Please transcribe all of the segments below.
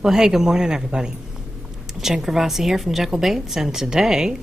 Well, hey, good morning, everybody. Jen Kravassi here from Jekyll Baits, and today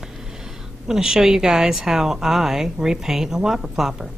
I'm going to show you guys how I repaint a whopper plopper.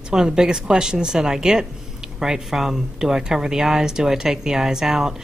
It's one of the biggest questions that I get, right from do I cover the eyes, do I take the eyes out,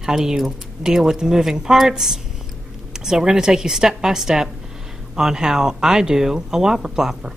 how do you deal with the moving parts. So we're going to take you step by step on how I do a whopper plopper.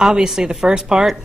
Obviously, the first part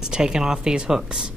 is taking off these hooks.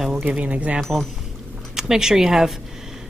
So we'll give you an example. Make sure you have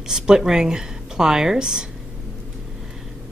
split ring pliers.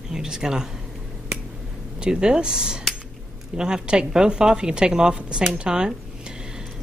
You're just going to do this. You don't have to take both off. You can take them off at the same time.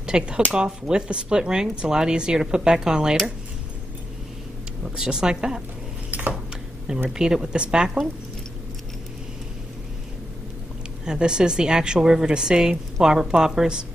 Take the hook off with the split ring. It's a lot easier to put back on later. Looks just like that. Then repeat it with this back one. Now this is the actual river to sea, whopper ploppers.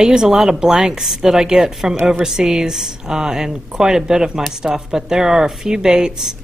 I use a lot of blanks that I get from overseas uh, and quite a bit of my stuff, but there are a few baits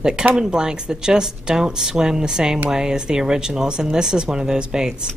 that come in blanks that just don't swim the same way as the originals, and this is one of those baits.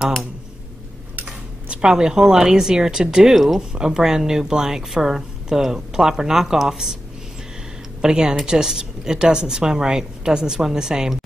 Um, it's probably a whole lot easier to do a brand new blank for the plopper knockoffs, but again, it just it doesn't swim right, doesn't swim the same.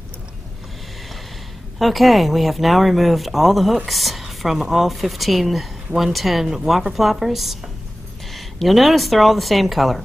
Okay, we have now removed all the hooks from all 15 110 Whopper Ploppers. You'll notice they're all the same color.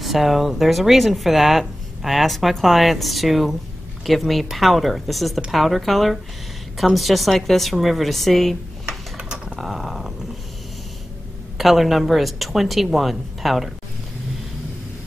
So there's a reason for that. I ask my clients to give me powder. This is the powder color. Comes just like this from River to Sea. Um, color number is 21 powder.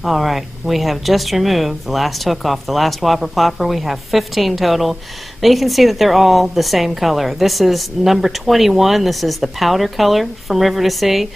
All right, we have just removed the last hook off the last Whopper Plopper. We have 15 total. Now you can see that they're all the same color. This is number 21. This is the powder color from River to Sea.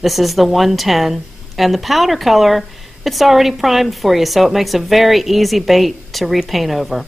This is the 110. And the powder color, it's already primed for you, so it makes a very easy bait to repaint over.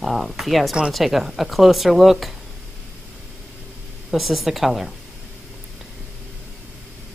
Uh, if you guys want to take a, a closer look, this is the color.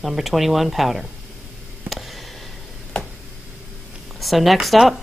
Number 21 powder. So next up,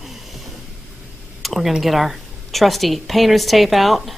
we're going to get our trusty painter's tape out.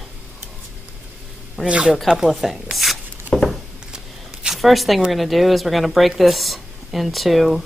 We're going to do a couple of things. The first thing we're going to do is we're going to break this into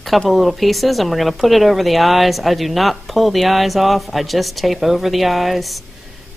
a couple little pieces and we're going to put it over the eyes. I do not pull the eyes off. I just tape over the eyes.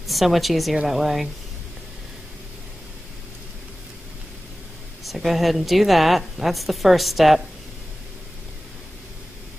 It's so much easier that way. So go ahead and do that. That's the first step.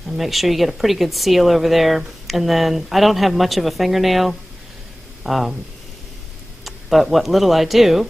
And make sure you get a pretty good seal over there. And then I don't have much of a fingernail, um, but what little I do,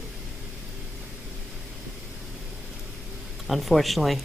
unfortunately,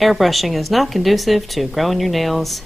airbrushing is not conducive to growing your nails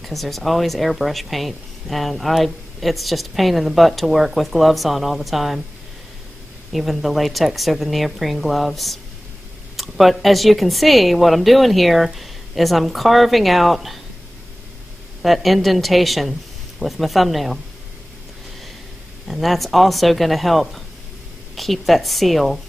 because there's always airbrush paint, and I it's just a pain in the butt to work with gloves on all the time, even the latex or the neoprene gloves. But as you can see, what I'm doing here is I'm carving out that indentation with my thumbnail. And that's also going to help keep that seal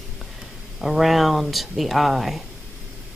around the eye.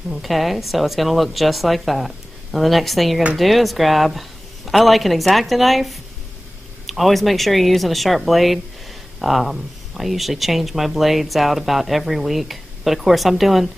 Okay, so it's going to look just like that. Now the next thing you're going to do is grab, I like an X-Acto knife. Always make sure you're using a sharp blade. Um, I usually change my blades out about every week. But of course I'm doing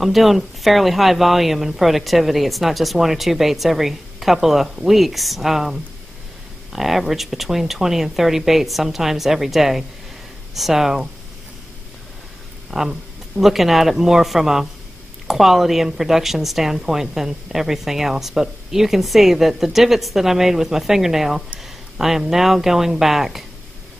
I'm doing fairly high volume and productivity. It's not just one or two baits every couple of weeks. Um, I average between 20 and 30 baits sometimes every day. So I'm looking at it more from a quality and production standpoint than everything else. But you can see that the divots that I made with my fingernail, I am now going back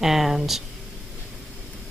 and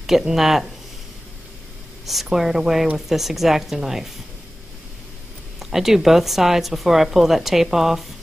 getting that squared away with this X-Acto knife. I do both sides before I pull that tape off.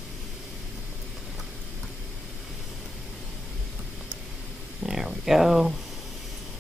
There we go.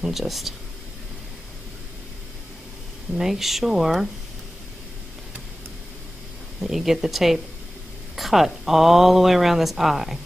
And just make sure that you get the tape cut all the way around this eye.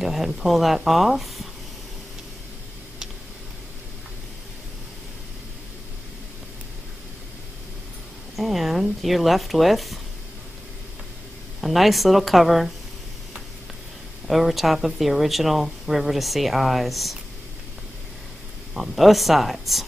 Go ahead and pull that off. And you're left with a nice little cover over top of the original River to Sea eyes. on both sides.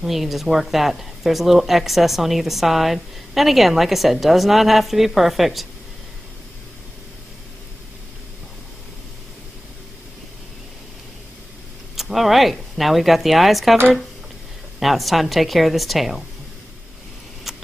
And you can just work that. If there's a little excess on either side, and again, like I said, does not have to be perfect. All right, now we've got the eyes covered. Now it's time to take care of this tail.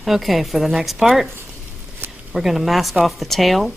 Okay, for the next part, we're going to mask off the tail.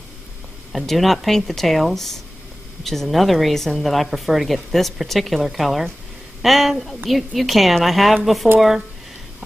I do not paint the tails, which is another reason that I prefer to get this particular color. And you, you can. I have before.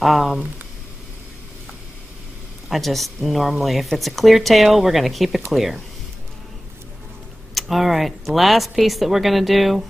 Um, I just normally, if it's a clear tail, we're going to keep it clear. All right, the last piece that we're going to do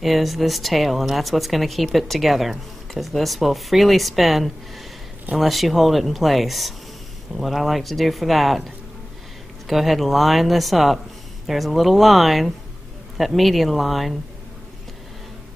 is this tail, and that's what's going to keep it together because this will freely spin unless you hold it in place. what I like to do for that is go ahead and line this up. There's a little line, that median line,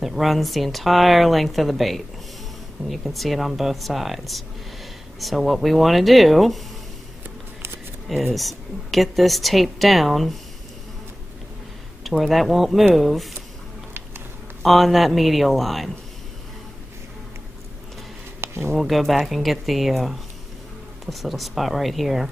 that runs the entire length of the bait. And you can see it on both sides. So what we want to do is get this taped down to where that won't move on that medial line. And we'll go back and get the uh, this little spot right here.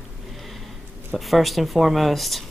But first and foremost,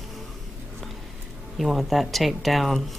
you want that taped down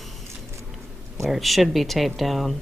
where it should be taped down.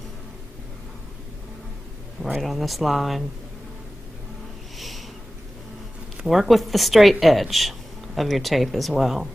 Right on this line. Work with the straight edge of your tape as well.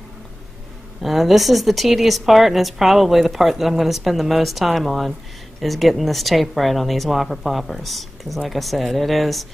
Uh, this is the tedious part, and it's probably the part that I'm going to spend the most time on, is getting this tape right on these whopper ploppers. Because, like I said, it is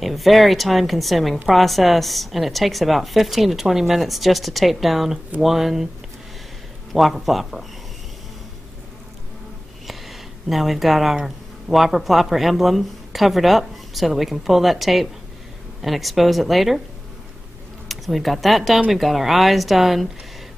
a very time-consuming process, and it takes about 15 to 20 minutes just to tape down one whopper plopper. Now we've got our whopper plopper emblem covered up so that we can pull that tape and expose it later. So we've got that done. We've got our eyes done.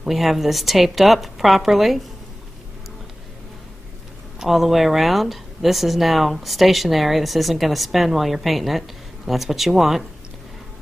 We have this taped up properly all the way around. This is now stationary. This isn't going to spin while you're painting it. That's what you want.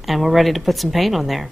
And we're ready to put some paint on there.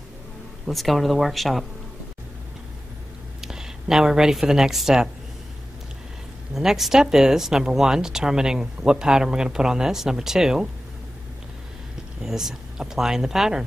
Let's go into the workshop. Now we're ready for the next step. The next step is, number one, determining what pattern we're going to put on this. Number two is applying the pattern.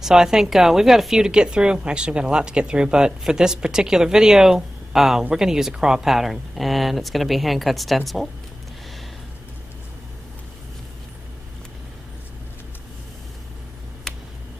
So I think uh, we've got a few to get through. Actually, we've got a lot to get through, but for this particular video, uh, we're going to use a craw pattern, and it's going to be hand cut stencil.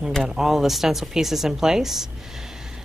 We've got all the stencil pieces in place.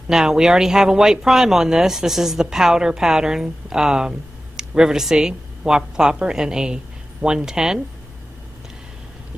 Now, we already have a white prime on this. This is the powder pattern um, River to Sea Whopper Plopper in a 110.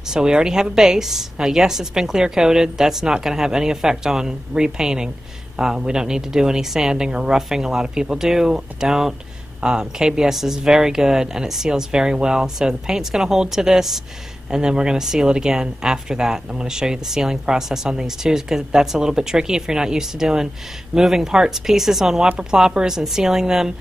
So we already have a base. Now, yes, it's been clear coated. That's not going to have any effect on repainting. Um, we don't need to do any sanding or roughing. A lot of people do. I don't. Um, KBS is very good and it seals very well. So the paint's going to hold to this, and then we're going to seal it again after that. I'm going to show you the sealing process on these too, because that's a little bit tricky if you're not used to doing moving parts, pieces on whopper ploppers and sealing them.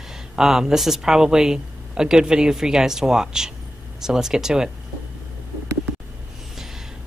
Um, this is probably a good video for you guys to watch. So let's get to it.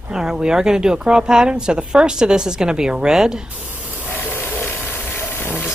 All right, we are going to do a crawl pattern. So the first of this is going to be a red.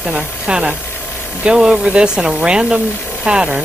Going to kind of go over this in a random pattern.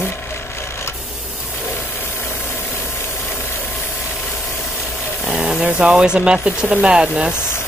And there's always a method to the madness.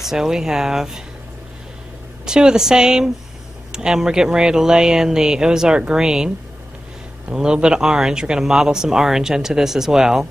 So we have two of the same, and we're getting ready to lay in the Ozark green and a little bit of orange. We're going to model some orange into this as well.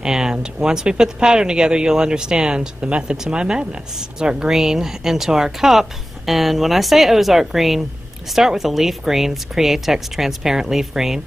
And once we put the pattern together, you'll understand the method to my madness. Ozark green into our cup, and when I say Ozark green, start with a leaf green. It's Createx transparent leaf green.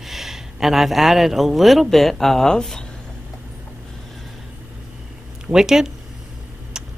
And I've added a little bit of Wicked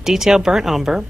detail burnt umber.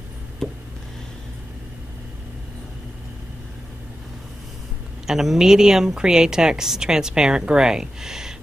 And a medium Createx transparent gray.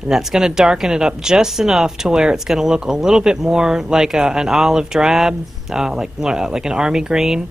And that's going to darken it up just enough to where it's going to look a little bit more like a, an olive drab, uh, like like an army green.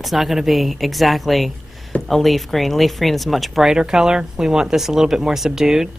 It's not going to be exactly a leaf green. Leaf green is a much brighter color. We want this a little bit more subdued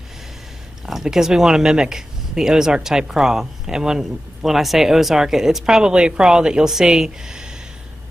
uh, because we want to mimic the Ozark type crawl. And when when I say Ozark, it, it's probably a crawl that you'll see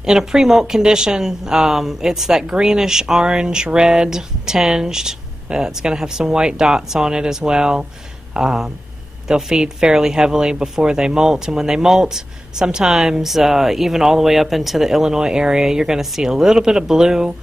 in a pre-molt condition. Um, it's that greenish orange red tinged. Uh, it's going to have some white dots on it as well. Um, they'll feed fairly heavily before they molt, and when they molt, sometimes uh, even all the way up into the Illinois area, you're going to see a little bit of blue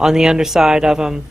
on the underside of them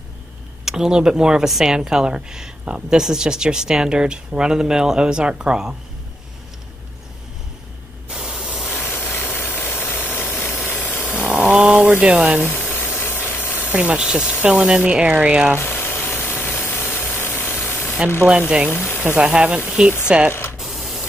and a little bit more of a sand color. Um, this is just your standard run-of-the-mill Ozark crawl. All we're doing, pretty much just filling in the area and blending because I haven't heat set.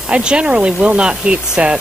I generally will not heat set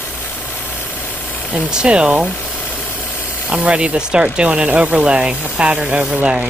until I'm ready to start doing an overlay, a pattern overlay.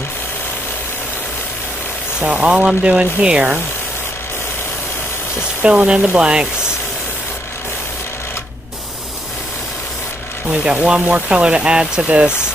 So all I'm doing here, just filling in the blanks. And we've got one more color to add to this.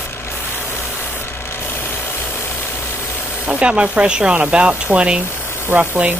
I've got my pressure on about 20, roughly.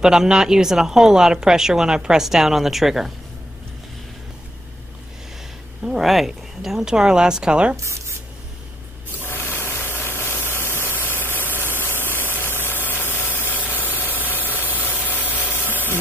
But I'm not using a whole lot of pressure when I press down on the trigger. All right, down to our last color.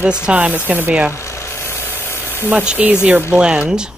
This time it's going to be a much easier blend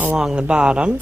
along the bottom.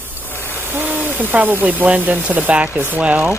And you can probably blend into the back as well.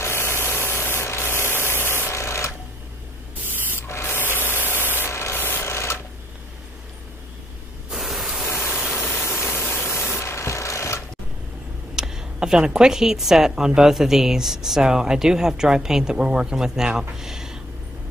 I've done a quick heat set on both of these, so I do have dry paint that we're working with now.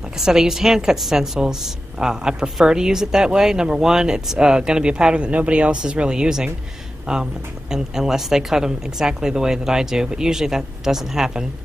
Like I said, I used hand cut stencils. Uh, I prefer to use it that way. Number one, it's uh, going to be a pattern that nobody else is really using, um, in, unless they cut them exactly the way that I do, but usually that doesn't happen.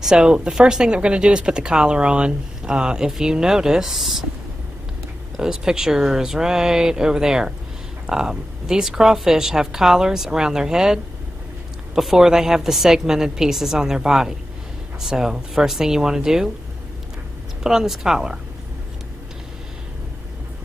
So the first thing that we're going to do is put the collar on. Uh, if you notice, those pictures right over there. Um, these crawfish have collars around their head before they have the segmented pieces on their body. So the first thing you want to do put on this collar.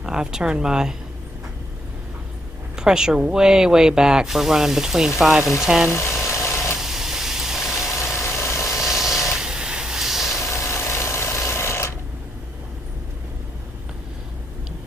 I've turned my pressure way, way back. We're running between 5 and 10.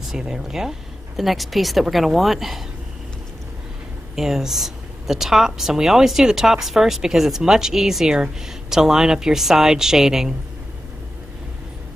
See, there we go. The next piece that we're going to want is the tops, and we always do the tops first because it's much easier to line up your side shading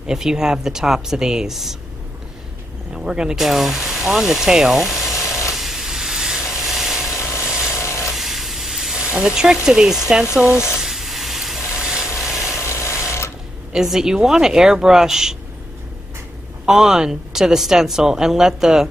if you have the tops of these. And we're going to go on the tail. And the trick to these stencils is that you want to airbrush on to the stencil and let the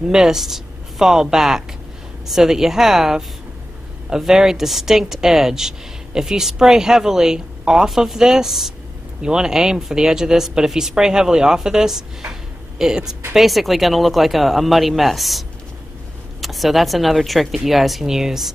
mist fall back so that you have a very distinct edge. If you spray heavily off of this, you want to aim for the edge of this, but if you spray heavily off of this, it's basically going to look like a, a muddy mess. So that's another trick that you guys can use.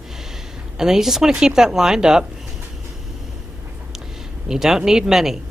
And then you just want to keep that lined up. You don't need many.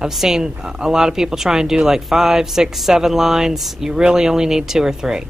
I've seen a lot of people try and do like five, six, seven lines. You really only need two or three.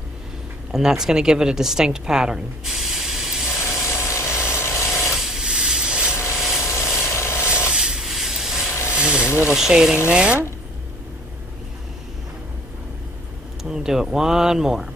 And that's going to give it a distinct pattern. A little shading there. We'll do it one more.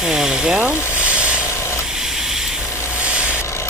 There we go.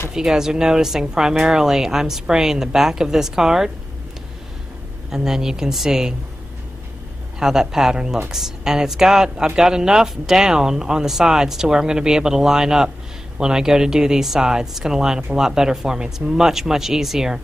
If you guys are noticing, primarily I'm spraying the back of this card and then you can see how that pattern looks. And it's got, I've got enough down on the sides to where I'm going to be able to line up when I go to do these sides. It's going to line up a lot better for me. It's much, much easier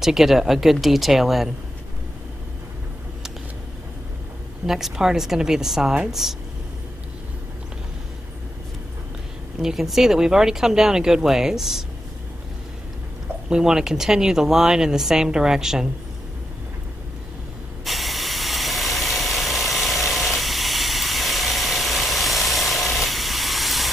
to get a, a good detail in. Next part is going to be the sides. And you can see that we've already come down a good ways. We want to continue the line in the same direction.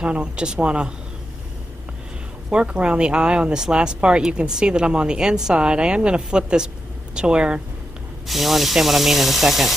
Kind of just want to work around the eye on this last part. You can see that I'm on the inside. I am going to flip this to where you'll understand what I mean in a second.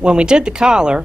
When we did the collar,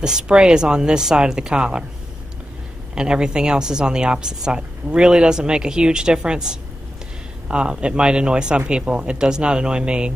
the spray is on this side of the collar and everything else is on the opposite side. Really doesn't make a huge difference. Uh, it might annoy some people. It does not annoy me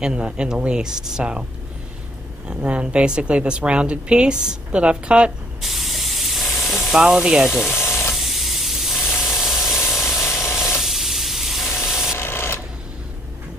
in the in the least. So, and then basically this rounded piece that I've cut, just follow the edges.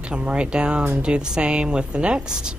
Come right down and do the same with the next.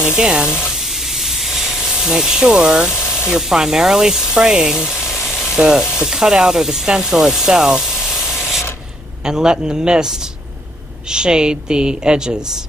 And again, make sure you're primarily spraying the, the cutout or the stencil itself and letting the mist shade the edges.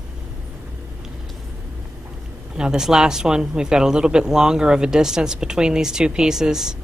Now this last one, we've got a little bit longer of a distance between these two pieces,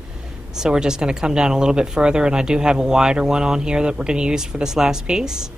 so we're just going to come down a little bit further, and I do have a wider one on here that we're going to use for this last piece.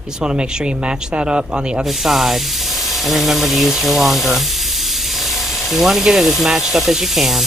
You just want to make sure you match that up on the other side. And remember to use your longer. You want to get it as matched up as you can.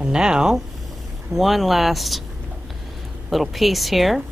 And now, one last little piece here.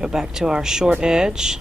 Go back to our short edge.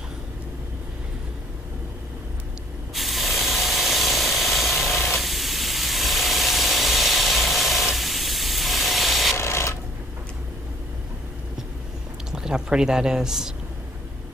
At how pretty that is.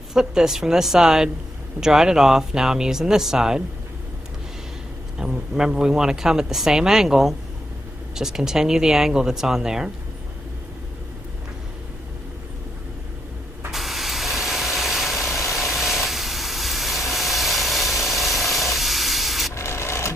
Flip this from this side, dried it off. Now I'm using this side. And remember, we want to come at the same angle. Just continue the angle that's on there.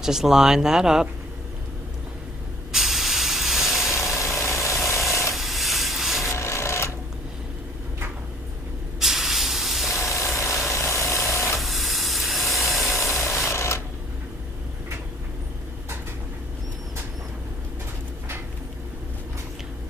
Just line that up.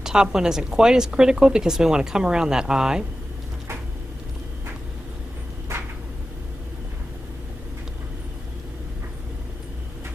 Top one isn't quite as critical because we want to come around that eye.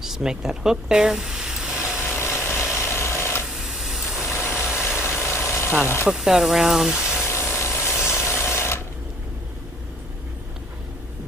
Just make that hook there. Kind of hook that around.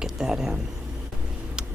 Get that in.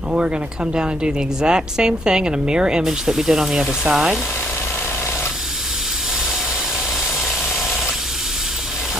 we're going to come down and do the exact same thing in a mirror image that we did on the other side.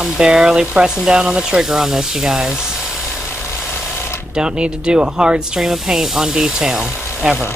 I'm barely pressing down on the trigger on this, you guys. Don't need to do a hard stream of paint on detail. Ever.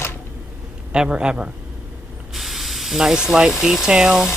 Ever, ever. Nice light detail.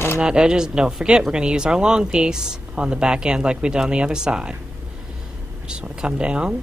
And that edges. Don't forget, we're going to use our long piece on the back end like we did on the other side. I Just want to come down.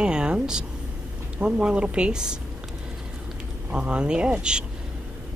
and one more little piece on the edge.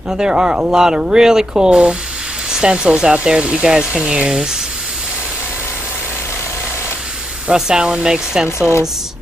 Now there are a lot of really cool stencils out there that you guys can use. Russ Allen makes stencils.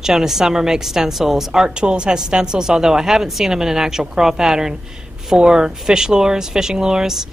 Jonas Summer makes stencils. Art Tools has stencils, although I haven't seen them in an actual craw pattern for fish lures, fishing lures.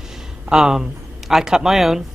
Um, I cut my own.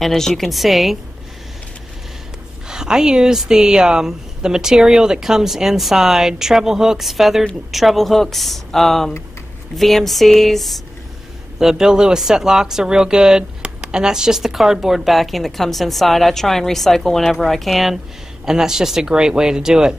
And as you can see, I use the um, the material that comes inside treble hooks, feathered treble hooks, um, VMCs. The Bill Lewis set locks are real good, and that's just the cardboard backing that comes inside. I try and recycle whenever I can, and that's just a great way to do it.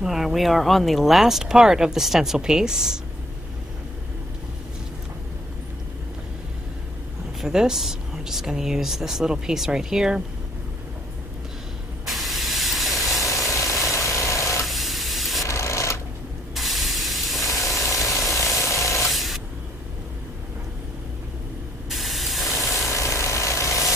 we are on the last part of the stencil piece. for this, I'm just going to use this little piece right here.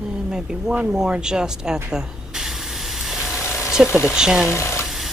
And maybe one more just at the tip of the chin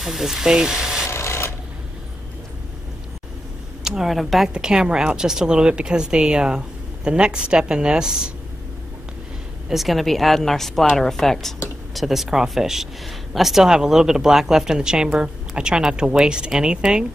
of this bait. All right, I've backed the camera out just a little bit because the uh, the next step in this is going to be adding our splatter effect to this crawfish. I still have a little bit of black left in the chamber. I try not to waste anything.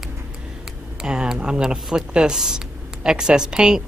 And I'm going to flick this excess paint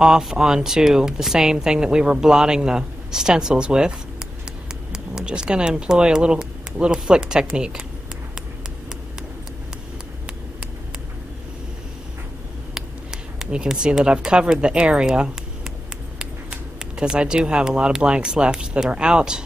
off onto the same thing that we were blotting the stencils with. We're just going to employ a little little flick technique. You can see that I've covered the area because I do have a lot of blanks left that are out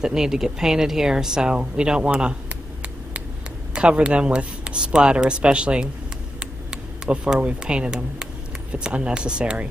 that need to get painted here, so we don't want to cover them with splatter, especially before we've painted them, if it's unnecessary.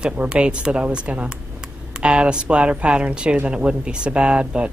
If it were baits that I was going to add a splatter pattern to, then it wouldn't be so bad, but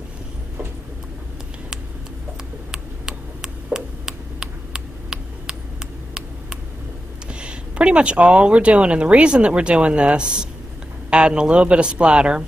pretty much all we're doing, and the reason that we're doing this, adding a little bit of splatter,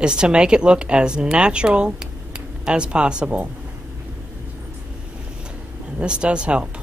is to make it look as natural as possible. And this does help.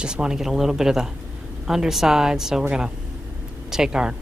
Just want to get a little bit of the underside, so we're going to take our,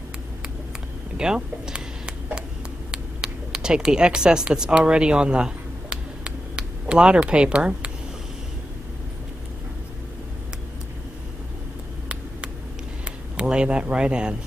we go, take the excess that's already on the blotter paper. Lay that right in.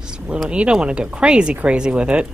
Just a little, you don't want to go crazy crazy with it.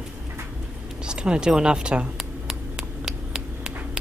Just kind of do enough to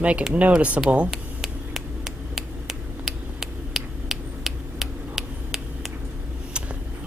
make it noticeable.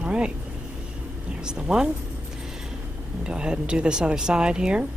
All right, there's the one. Go ahead and do this other side here.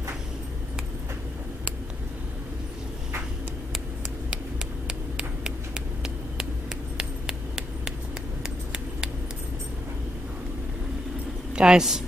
Guys,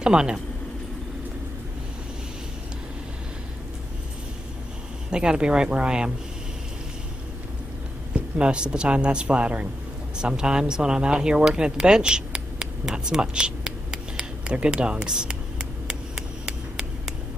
come on now. They got to be right where I am. Most of the time, that's flattering. Sometimes when I'm out here working at the bench, not so much. They're good dogs.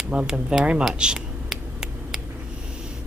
Love them very much.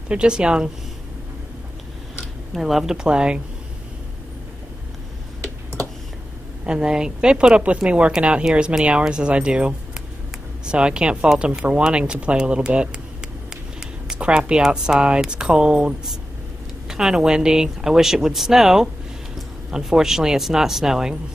They're just young. They love to play. And they, they put up with me working out here as many hours as I do. So I can't fault them for wanting to play a little bit. Crappy outside. It's cold. It's kind of windy. I wish it would snow. Unfortunately, it's not snowing.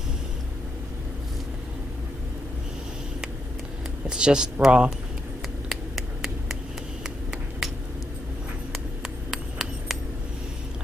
It's just raw.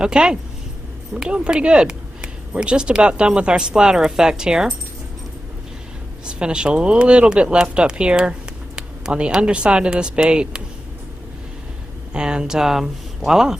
Okay, we're doing pretty good. We're just about done with our splatter effect here. Just finish a little bit left up here on the underside of this bait. And um, voila.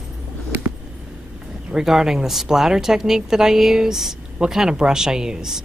Regarding the splatter technique that I use, what kind of brush I use.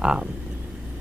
Um,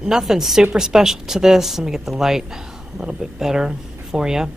nothing super special to this. Let me get the light a little bit better for you.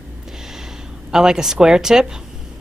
I like a square tip,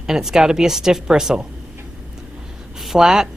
and it's got to be a stiff bristle flat,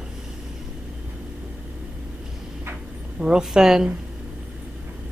real thin,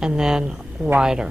and then wider.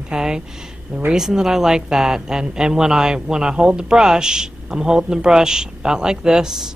Okay? The reason that I like that, and, and when I when I hold the brush, I'm holding the brush about like this,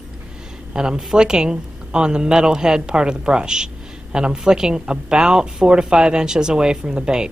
and I'm flicking on the metal head part of the brush. And I'm flicking about four to five inches away from the bait.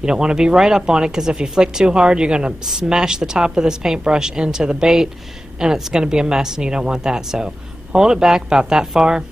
You don't want to be right up on it because if you flick too hard, you're going to smash the top of this paintbrush into the bait and it's going to be a mess and you don't want that. So hold it back about that far.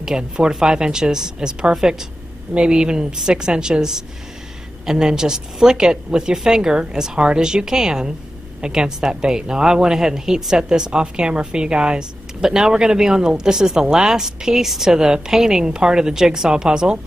Again, four to five inches is perfect, maybe even six inches. And then just flick it with your finger as hard as you can against that bait. Now I went ahead and heat set this off camera for you guys. But now we're going to be on the, this is the last piece to the painting part of the jigsaw puzzle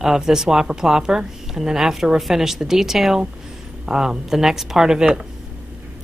of this Whopper Plopper. And then after we're finished the detail, um, the next part of it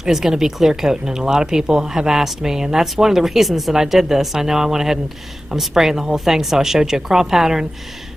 is going to be clear coating. And a lot of people have asked me, and that's one of the reasons that I did this. I know I went ahead and I'm spraying the whole thing, so I showed you a crawl pattern.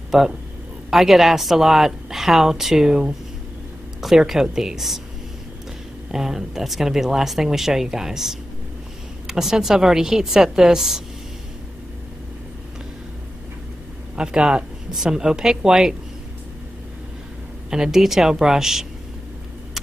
But I get asked a lot how to clear coat these. And that's going to be the last thing we show you guys. Since I've already heat set this, I've got some opaque white and a detail brush.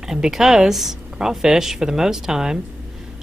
And because crawfish, for the most time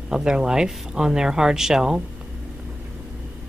of their life on their hard shell,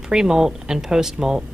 pre molt and post molt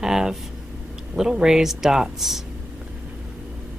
have little raised dots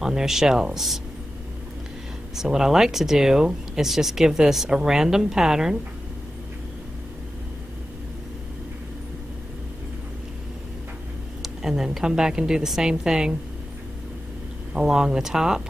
on their shells. So, what I like to do is just give this a random pattern. And then come back and do the same thing along the top.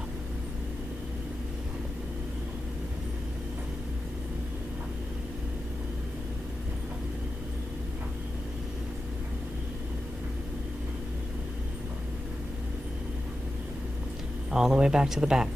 All the way back to the back.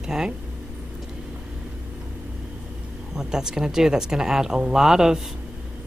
Okay. What that's going to do, that's going to add a lot of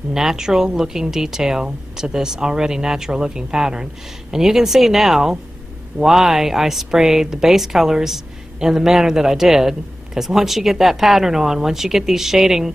natural looking detail to this already natural looking pattern. And you can see now why I sprayed the base colors in the manner that I did. Because once you get that pattern on, once you get these shading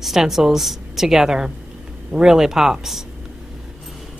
stencils together, really pops.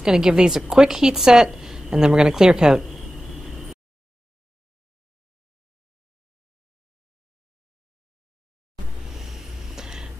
Going to give these a quick heat set, and then we're going to clear coat.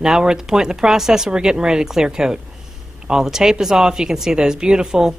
Now we're at the point in the process where we're getting ready to clear coat. All the tape is off. You can see those beautiful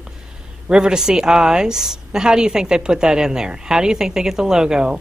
River to Sea eyes. Now, how do you think they put that in there? How do you think they get the logo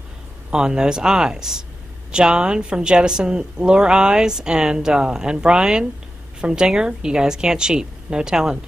on those eyes? John from Jettison Lure Eyes and uh, and Brian from Dinger, you guys can't cheat. No telling.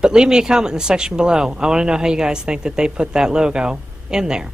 But leave me a comment in the section below. I want to know how you guys think that they put that logo in there.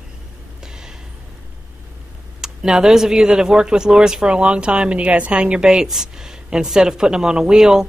Now, those of you that have worked with lures for a long time and you guys hang your baits instead of putting them on a wheel,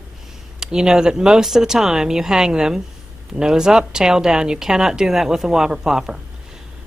you know that most of the time you hang them nose up, tail down. You cannot do that with a whopper plopper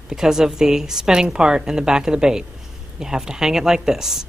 because of the spinning part in the back of the bait. You have to hang it like this.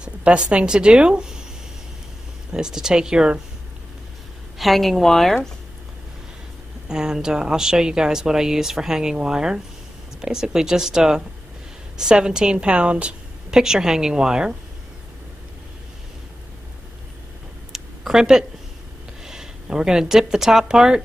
So the best thing to do is to take your hanging wire. And uh, I'll show you guys what I use for hanging wire. It's basically just a 17 pound picture hanging wire. Crimp it, and we're going to dip the top part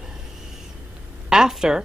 after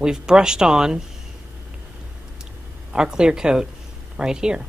we've brushed on our clear coat right here.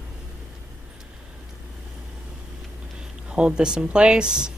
Hold this in place.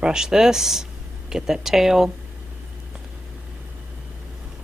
Brush this, get that tail.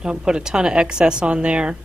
Don't put a ton of excess on there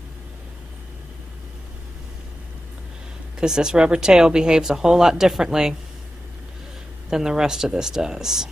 because this rubber tail behaves a whole lot differently than the rest of this does.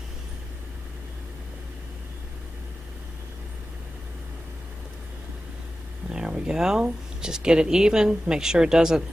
There we go. Just get it even. Make sure it doesn't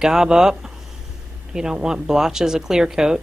gob up. You don't want blotches of clear coat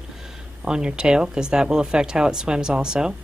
on your tail because that will affect how it swims also.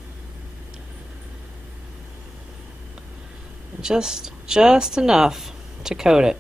Just, just enough to coat it.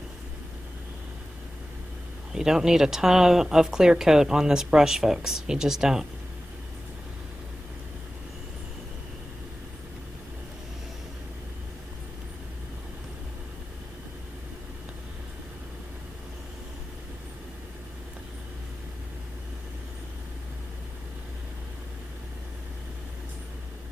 You don't need a ton of clear coat on this brush, folks. You just don't.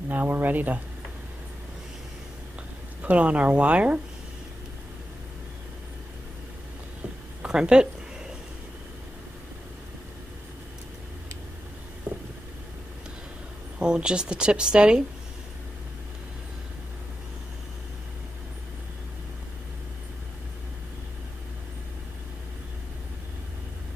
Now we're ready to put on our wire, crimp it, hold just the tip steady.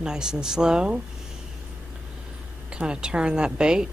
nice and slow. Kind of turn that bait.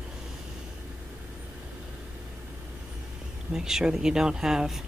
Make sure that you don't have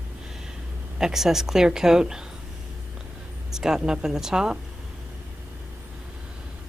excess clear coat that's gotten up in the top.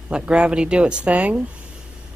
Let gravity do its thing.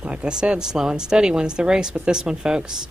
Like I said, slow and steady wins the race with this one, folks.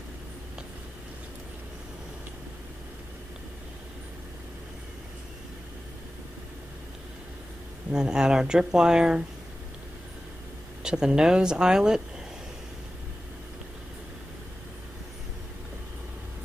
And then add our drip wire to the nose eyelet.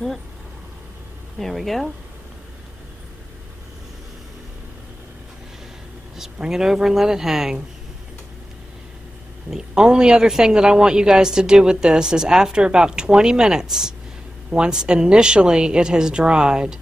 Uh, There go. Just bring it over and let it hang. And the only other thing that I want you guys to do with this is after about 20 minutes, once initially it has dried,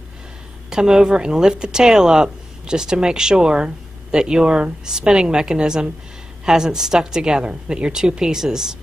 come over and lift the tail up just to make sure that your spinning mechanism hasn't stuck together, that your two pieces,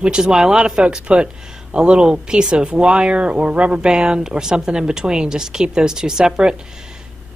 which is why a lot of folks put a little piece of wire or rubber band or something in between, just keep those two separate.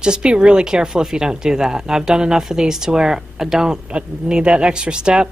Just be really careful if you don't do that. I've done enough of these to where I don't need that extra step.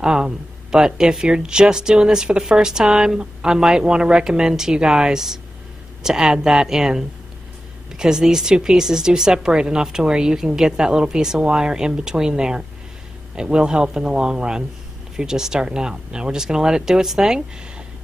Um, but if you're just doing this for the first time, I might want to recommend to you guys to add that in because these two pieces do separate enough to where you can get that little piece of wire in between there. It will help in the long run if you're just starting out. Now we're just going to let it do its thing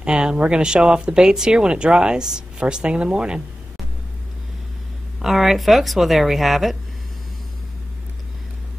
and we're going to show off the baits here when it dries first thing in the morning. All right, folks, well, there we have it.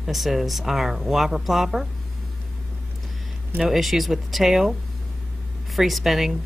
This is our whopper plopper. No issues with the tail, free spinning.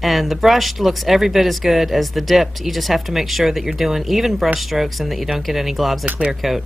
And the brushed looks every bit as good as the dipped. You just have to make sure that you're doing even brush strokes and that you don't get any globs of clear coat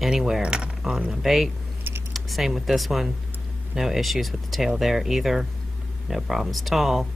anywhere on the bait. Same with this one. No issues with the tail there either. No problems at all.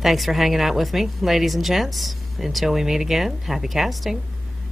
Thanks for hanging out with me, ladies and gents. Until we meet again, happy casting.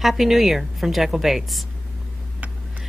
Happy New Year from Jekyll Baits.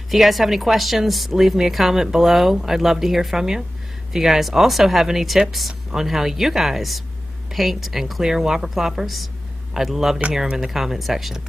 If you guys have any questions, leave me a comment below. I'd love to hear from you. If you guys also have any tips on how you guys paint and clear whopper ploppers, I'd love to hear them in the comment section.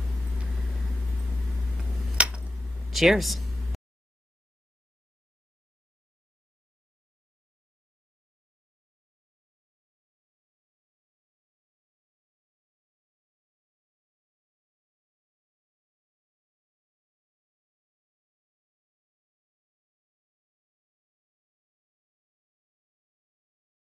Cheers.